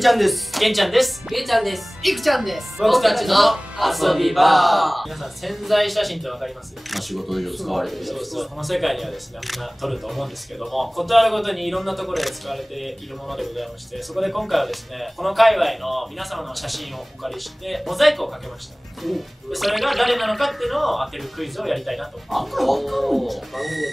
りちゃんです。けんちゃんです。ゆうちゃんです。いくちゃんです。僕たちの遊び場。ー皆さん潜在写真ってわかります？まあ仕事上使われてるそうそう。この世界にはですねみんな撮ると思うんですけどもことあるごとにいろんなところで使われているものでございましてそこで今回はですねこの界隈の皆様の写真をお借りしてモザイクをかけました。でそれが誰なのかっていうのを当てるクイズをやりたいなとあこれ分かるんじゃん番組やっ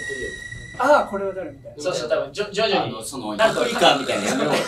てああこれは誰みたいな。そうそう多分じょ徐々に。あのそのパプリカみたいなやめろ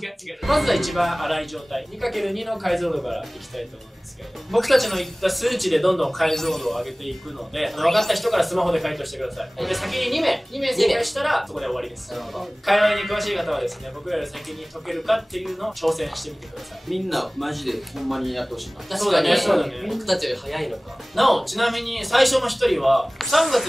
違う違う。まずは一番粗い状態。2×2 の解像度からいきたいと思うんですけど僕たちの言った数値でどんどん解像度を上げていくので分かった人からスマホで回答してください。で先に2名2名正解したらそこで終わりです。るなるほど界隈に詳しい方はですね僕らより先に解けるかっていうのを挑戦してみてください。みんなマジでほんまにやってほしいな。そうだねそうだね。僕たちより早いのか。なおちなみに最初の1人は3月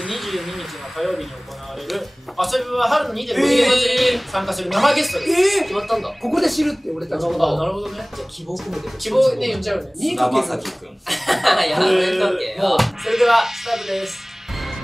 22日の火曜日に行われる遊びは春の2.5次元祭りに参加する生ゲストです、え決まったんだ。ー、ここで知るって俺たちなるほど。あなるほどね。じゃあ希望込めて。希望ね言っちゃうね。いい菅田将暉くん。やめとけよ。それではスタートです。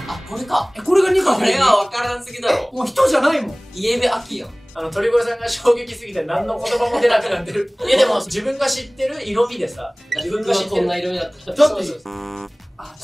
あこれか。えこれが2かこれは分からんすぎだろ。もう人じゃないもん。イエベアキやんあの鳥越さんが衝撃すぎて何の言葉も出なくなってる。いやでも自分が知ってる色味でさ自分が知ってる。こんな色味だった。らだってそうそうあ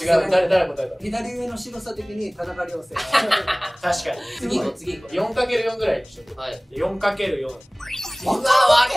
違う誰誰答えた左上の白さ的に田中亮生。確かに。次行こう次行こ 4×4 ぐらいにしとはい。で 4×4 わかん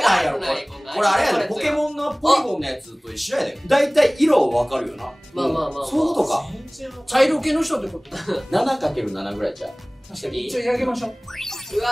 ないやろこれ。これあれやでポケモンのポリゴンのやつと一緒やで。大体色わかるよな。まあまあまあまあ。そういうことか。茶色系の人ってこと 7×7 ぐらいじゃん確かに。一応やげましょう。うわ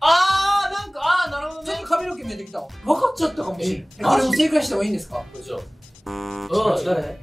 あーなんかあーなるほどね。ちょっと髪の毛見えてきた。わ分かっちゃったかもしれないええこれも正解してもいいんですか？うん誰？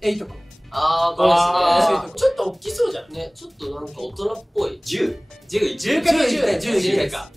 エイト君。あーこれあーちょっと大きそうじゃんですね。ねちょっとなんか大人っぽい。10 10 10×10 10 10ですか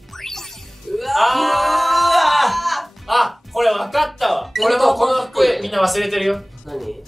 うわあー。あこれ分かったわ。俺もこの服みんな忘れてるよ。何？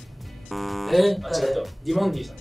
え？あ違ったディモンディさん。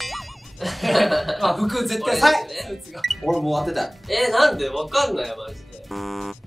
まあ服絶対俺さですね。スーツが俺もう当てたい。えなんで？わかんないよマジで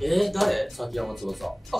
え誰？崎山翼。あ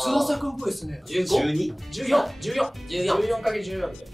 ー。翼くんっぽいですね。15? 12 1414 14 14×14 で。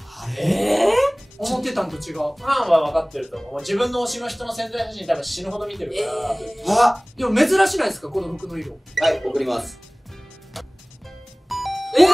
あれ？思ってたんと違う。ファンは分かってると思う。自分の推しの人の潜在写真多分死ぬほど見てるから、えあでも珍しないですか？この服の色。はい送ります。ー！え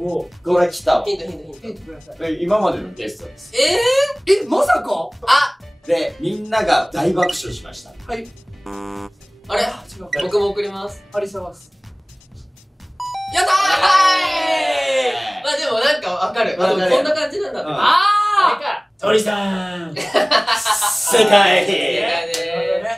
おこれ来たヒントヒントヒント。ヒントください。今までのゲストです。ええまさか？ー、あでみんなが大爆笑しました。はい。あれ？あ違う。僕も送ります。有沢ですやったー！まあでもなんかわかる。わかる。こんな感じなんだって。うん。ああ鳥さん。世界。正解で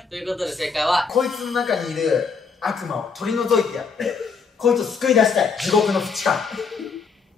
すということで正解は？こいつの中にいる悪魔を取り除いてやって、こいつを救い出したい。地獄の淵か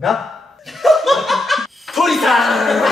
ら。な。鳥さん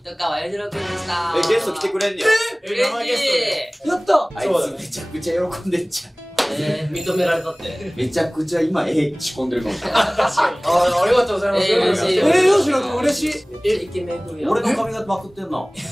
糸川裕次郎くんでした。えゲスト来てくれんねや。え生ゲストで。やった。あいそうだね。つめちゃくちゃ喜んでんじゃん。えー、認められたって。めちゃくちゃ今絵仕込んでるかもしれない確かにあありがとうございます、えー嬉しい。えー、よしろくん嬉しい。めっちゃイケメン風や。ん俺の髪型まくってんのかわいい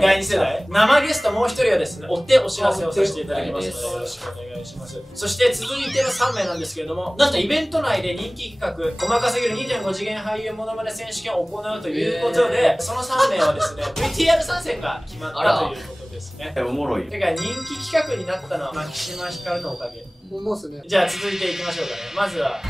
第2世代？生ゲストもう一人はですね追ってお知らせをさせていただきます。のではいよろしくお願いします。そして続いての3名なんですけれどもなんとイベント内で人気企画細かすぎる2.5次元俳優モノマネ選手権を行うということで、その3名はですね VTR 参戦が決まったということですね。えおもろい。よてか人気企画になったのは牧島ひかるのおかげ。もうっすね。じゃあ続いていきましょうかね。まずは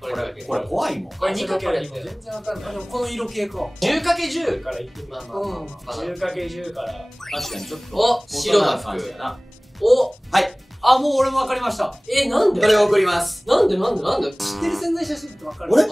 これこれこれ怖いもん。これ 2×2 も全然わかんないあでもこの色系か 10×10 からいってみまあままあまあ。まあ、10×10 から。確かにちょっとお白が感じやなお。はい。あもう俺も分かりました。えなんで？これを送ります。なんで？なんで？なんで？知ってる潜在写真って分かる？俺あ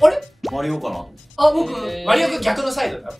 誰マリオかな。あ僕、えー。マリオ君逆のサイドだこ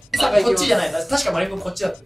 っちじゃない。確かマリオ君こっちだった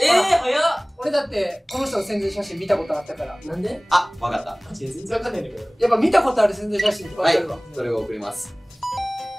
えー、早っ。俺だってこの人の潜在写真見たことあったから。なんで？あわかった。マジで全然わかんないんだけど。やっぱ見たことある潜在写真って分かはいるわ、それを送ります。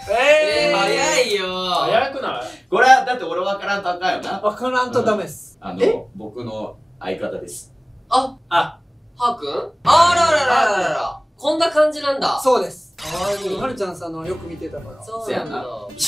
えー、早いよ。早くない？これはだって俺わからんとあかんよな。分からんとダメっす、あえ？の僕の相方です。ああ。はーくんあらららららら。こんな感じなんだ。そうですはるちゃんさんのよく見てたから。そう。な。んだ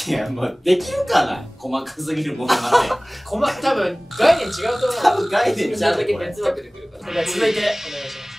いやもうできるかな？細かすぎるものまで。こま多分概念違うと思う。多分概念ちゃちゃんだけうこれ別枠で来るから。じゃあ続いてお願いし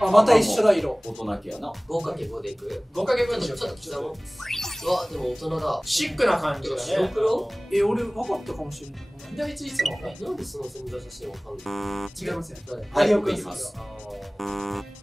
あまた一緒だ色。大人系やな。5×5 でいく？5×5 にしちょっと刻もううわでも大人だ。シックな感じがね。白黒え俺分かったかもしれない。なんであいついつもえなんでその潜在写真わかんない違いますよ。誰？はい有岡僕いきます。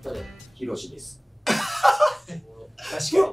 誰？ひろしです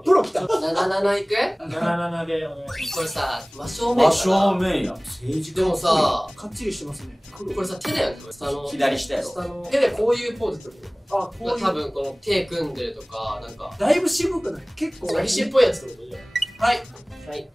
プロ来た。77いく？に77でお願いしこれさ真正面真正面や。政治でもさかっちりしてますね。黒。これさ手だよね。下の。左下やろ。下の。ます手でこういうポーズってこあこういう。多分この手組んでるとかなんか。だいぶ渋くない？結構。と詐欺師っぽいやつってこと？じゃはい。はい。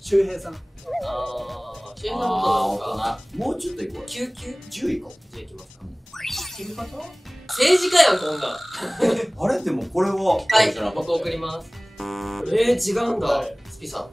周平さん。ああのことなのかあ大人もうちょっといこう。救急10いこじゃあいきますか。知ってる方政治家やんこんな。あれでもこれは。はい僕送ります。えー、違うんだ、はいスピさん。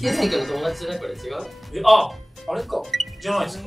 ケイスケ君の友達じゃないこれ違う？えああれか。じゃないですか。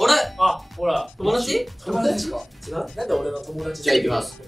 俺？あほら。友達？友達か。違う？なんで俺の友達じゃあ行きます。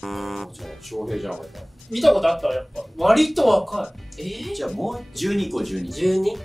じゃあ翔平じゃなかった見たことあった？わやっぱ。割と若い。えー、じゃあもう12個12 12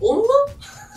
女？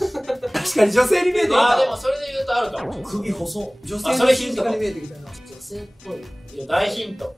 確かに女性に見えてきた。あーでもそれとあるかも。首細。女あ性のヒンそれヒ見えてきたな。女性っぽいいや大ヒント。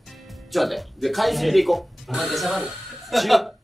ちょっと待ってで回数でいこお前出しゃばんなう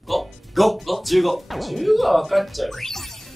15 5 15 10が分かっちゃう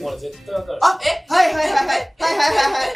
俺絶対分かる。あはいはいはいはいはい。はいはいはい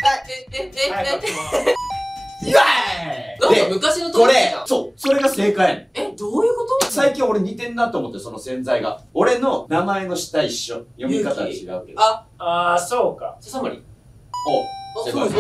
えええはいえイエーイなんかで昔のこれそうそれが正解やねんえどういうこと最近俺似てんなと思ってその洗剤が俺の名前の下一緒読み方は違うけどあああそうか笹森お正解。おー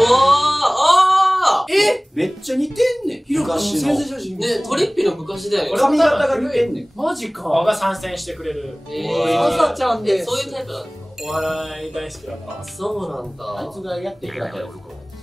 あえ？めっちゃ似てんねん。ひろくんの昔の。先生写真。ーねトリッピの昔だよ。ね髪型が似てんねん。マジか顔が参戦してくれる。え朝ちゃんでそういうタイプなんですかお笑い大好きだかあそうなんだ。あいつがやってくれたやつ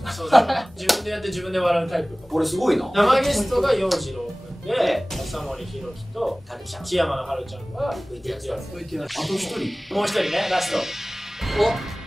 らそうだ。ね自分でやって自分で笑うタイプ。これすごいな。生ゲストが洋次郎君で浅森ひろきとカルちゃん木山の春ちゃんが VTR さん置いてないあと一人。もう一人ねラスト。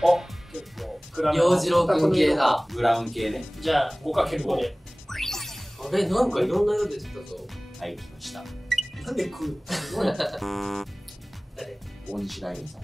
お結構暗めの洋次郎君系だ。ブラウン系ね。じゃあ 5×5 で。あれなんかいろんな色出てたぞ。はい来ました。なんで食うすごいな誰？大西ライオンさん。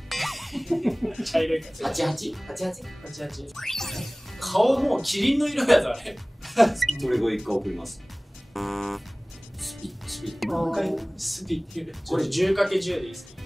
茶色いから88 88 88顔もうキリンの色やぞあれ。これを一回送ります。スピッスピッもう一回スピっていうこれ 10×10 でいいっすか？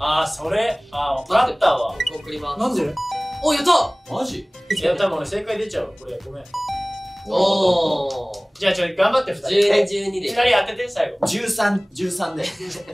ああそれ。ああ分かったわ。僕送りますなんで？おやった！マジ？いや多分俺正解出ちゃう。わこれごめん。おー。じゃあちょっと頑張って2人。12、12 2で。人当てて最後。13、13で。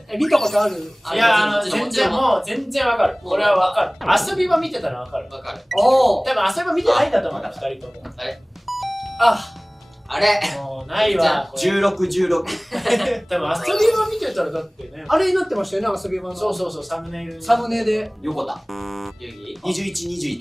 え見たことある？いやあの全然もう全然わかる。これはわかる。遊び場見てたらわかる。わかる。お多分遊び場見てないんだと思う2人とも。ああれ？もうないわこれ。16、16 多分遊び場見てたらだってね。あれになってましたよね遊び場の。そうそうそうサムネイル。にサムネで。横田。遊戯？21、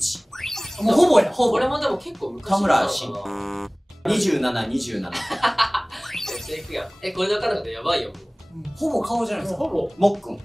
21もうほぼやこれもでも結構昔田村の慎かな27、27めっちゃいくやんえこれで分からなかやばいよもう。んほぼ顔じゃないですか。ほぼ。もっくん。う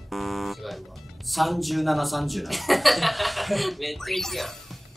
違います37、37 めっちゃいくやん。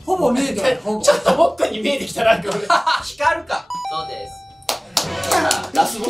ほぼ見えてない。ほぼ。ちょっともっくんに見えてきたなんか俺光るかそうですラスボ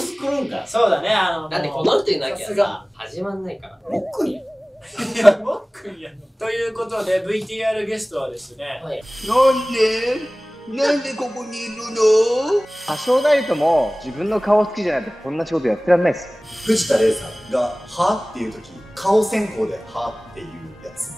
そうだねあのだってこの人いなきゃささすが。始まんないから。もっくんや。もっくんや。のということで VTR ゲストはですねはい。なんで？なんでここにいるの？多少なりとも自分の顔好きじゃないとこんな仕事やってらんないっす。藤田玲さんが「は?」っていう時顔先行で「は?」っていうやつ。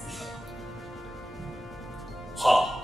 は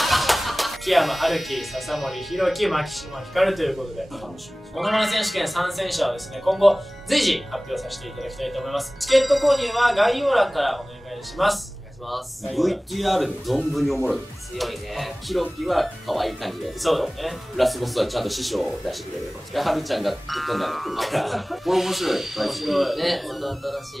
木山春樹笹森弘樹牧島光ということで楽しみモノマネ選手権参戦者はですね今後随時発表させていただきたいと思います。チケット購入は概要欄からお願いします。お願いします。VTR で存分におもろい強いね。ひろきは可愛い感じでそうだね。ラスボスはちゃんと師匠を出してくれるではるちゃんがぶっ飛んだの来るから。これ面白い。面白い。ねまた新しい